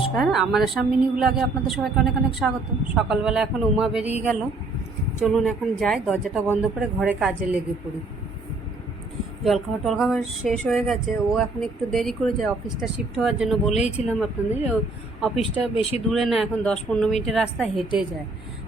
নমস্কার। আমার আসাম ব্লগে আপনাদের সবাইকে অনেক অনেক স্বাগত। সকালবেলা এখন উমা বেরিয়ে গেল। চলুন এখন যাই, দরজাটা বন্ধ করে ঘরে কাজে লেগে পড়ি। জলখাবার টলখাবার শেষ হয়ে গেছে, ও এখন একটু দেরি করে যায়। অফিসটা শিফট হওয়ার জন্য বলেইছিলাম আপনাদের অফিসটা বেশি দূরে না, এখন দশ পনেরো মিনিটের রাস্তা হেঁটে যায়।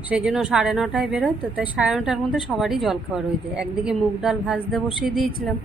সেই জন্য সাড়ে নটায় বেরোয় তো, তাই সাড়ে নটার মধ্যে সবারই জলখাবার হয়ে যায়। একদিকে মুগ ডাল ভাজতে বসিয়ে দিয়েছিলাম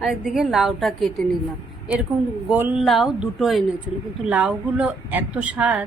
আর একদিকে লাউটা কেটে নিলাম। এরকম গোল লাউ দুটো এনেছিল, কিন্তু লাউগুলো এত স্বাদ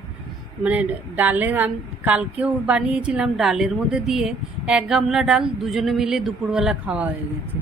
মানে ডালের আমি কালকেও বানিয়েছিলাম ডালের মধ্যে দিয়ে এক গামলা ডাল, দুজনে মিলে দুপুরবেলা খাওয়া হয়ে গেছে।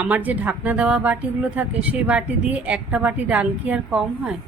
আমার যে ঢাকনা দেওয়া বাটিগুলো থাকে, সেই বাটি দিয়ে একটা বাটি ডাল কি আর কম হয়?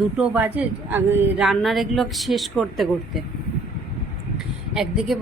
দুটো বাজে রান্নার এগুলো শেষ করতে করতে। একদিকে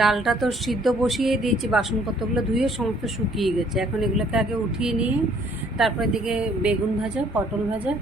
ডালটা তো সিদ্ধ বসিয়ে দিয়েছি, বাসনপত্রগুলো ধুয়ে সমস্ত শুকিয়ে গেছে। এখন এগুলোকে আগে উঠিয়ে নিয়ে তারপরে দিকে বেগুন ভাজা, পটল ভাজা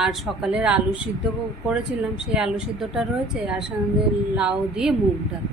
আর সকালের আলু সিদ্ধ করেছিলাম। সেই আলু সিদ্ধটা রয়েছে আর সঙ্গে লাউ দিয়ে মুগ ডাল।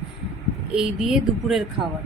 এই দিয়ে দুপুরের খাবার।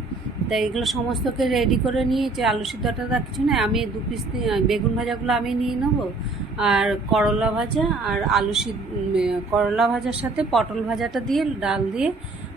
তাই এগুলো সমস্তকে রেডি করে নিয়েছি। আলু সিদ্ধটা কিছু নয়, আমি দু পিস বেগুন ভাজাগুলো আমি নিয়ে নেব, আর করলা ভাজা, আর আলু সিদ্ধ করলা ভাজার সাথে পটল ভাজাটা দিয়ে, ডাল দিয়ে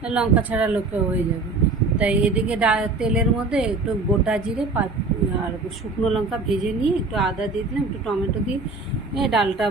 লঙ্কা ছাড়া লোকে হয়ে যাবে। তাই এদিকে ডাল তেলের মধ্যে একটু গোটা জিরে পা- আর শুকনো লঙ্কা ভেজে নিয়ে একটু আদা দিয়ে দিলাম, একটু টমেটো দিয়ে। ডালটা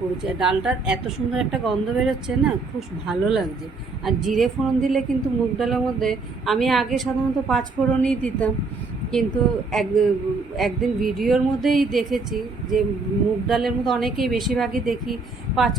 করেছি। আর ডালটার এত সুন্দর একটা গন্ধ বেরোচ্ছে না, খুব ভালো লাগছে। আর জিরে ফোড়ন দিলে কিন্তু মুগ ডালের মধ্যে আমি আগে সাধারণত পাঁচ ফোড়নই দিতাম, কিন্তু এক, একদিন ভিডিওর মধ্যেই দেখেছি যে মুগ ডালের মধ্যে অনেকেই বেশিরভাগই দেখি পাঁচ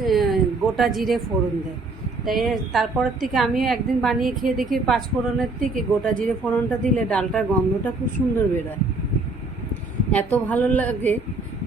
গোটা জিরে ফোড়ন দেয়। তাই তারপরের থেকে আমিও একদিন বানিয়ে খেয়ে দেখি পাঁচ ফোড়নের থেকে গোটা জিরে ফোড়নটা দিলে ডালটার গন্ধটা খুব সুন্দর বেরোয়। এত ভালো লাগে,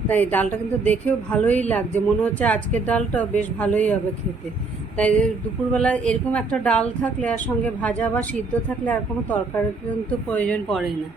তাই ডালটা কিন্তু দেখেও ভালোই লাগছে। মনে হচ্ছে আজকের ডালটা বেশ ভালোই হবে খেতে। তাই দুপুরবেলা এরকম একটা ডাল থাকলে আর সঙ্গে ভাজা বা সিদ্ধ থাকলে আর কোনো তরকারি কিন্তু প্রয়োজন পড়ে না।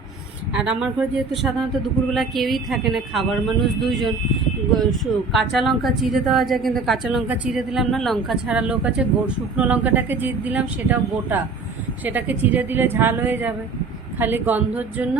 আর আমার ঘরে যেহেতু সাধারণত দুপুরবেলা কেউই থাকে না, খাবার মানুষ দুইজন কাঁচা লঙ্কা চিড়ে দেওয়া যায়, কিন্তু কাঁচা লঙ্কা চিড়ে দিলাম না, লঙ্কা ছাড়া লোক আছে শুকনো লঙ্কাটাকে যে দিলাম সেটাও গোটা। সেটাকে চিড়ে দিলে ঝাল হয়ে যাবে। খালি গন্ধর জন্য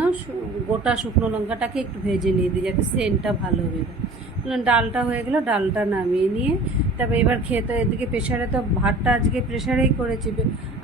গোটা শুকনো লঙ্কাটাকে একটু ভেজে নিয়ে দিই যাতে সেন্টটা ভালো বেরোয় বললাম, ডালটা হয়ে গেলো ডালটা নামিয়ে নিয়ে তারপরে এবার খেতে এদিকে প্রেশারে তো ভাতটা আজকে প্রেশারেই করেছি।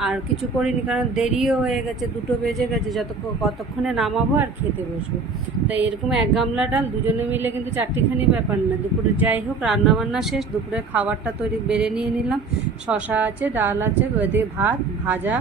আর কিছু করিনি কারণ দেরিও হয়ে গেছে দুটো বেজে গেছে যত কতক্ষণে নামাবো আর খেতে বসবো। তাই এরকম এক গামলা ডাল দুজনে মিলে কিন্তু চারটিখানি ব্যাপার না। দুপুরে যাই হোক রান্নাবান্না শেষ দুপুরে খাবারটা তৈরি বেড়ে নিয়ে নিলাম। শশা আছে ডাল আছে ভাত ভাজা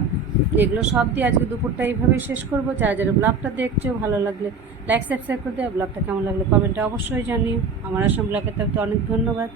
এগুলো সব দিয়ে আজকে দুপুরটা এইভাবেই শেষ করব। যারা যারা ব্লগটা দেখছ, ভালো লাগলে লাইক সাবস্ক্রাইব করে দেওয়া ব্লগটা কেমন লাগল কমেন্টটা অবশ্যই জানিও। আমার আসাম ব্লগের তরফ অনেক ধন্যবাদ।